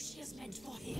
she is meant for him.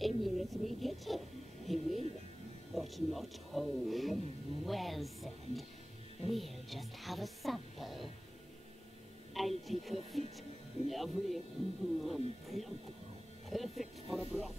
Imlerith will get her. He will, but not whole. Well said. We'll just have a sample. I'll take her feet. Lovely. Perfect for a broth.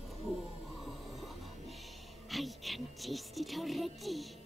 I can taste it already.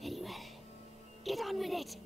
Very well. Get on with it.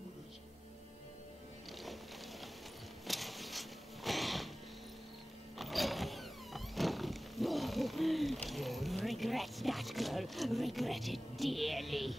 That, girl. Regret it dearly.